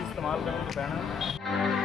इस्तेमाल करना को पैना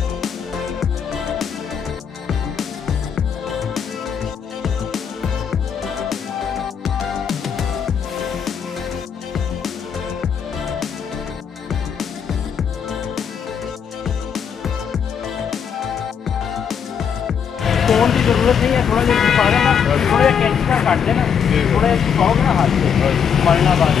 ज़रूरत नहीं है थोड़ा जब पाना ना थोड़ा जब कैंची ना काट देना हाँ हाँ तो थोड़ा जब पाओगे ना हाथ से मरना बाद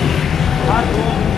हाँ तो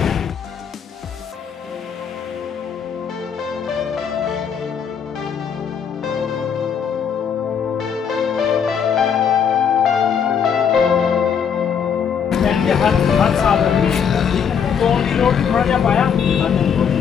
हाथ हाथ साफ़ रखिए तो ऑन रोड थोड़ा जब पाया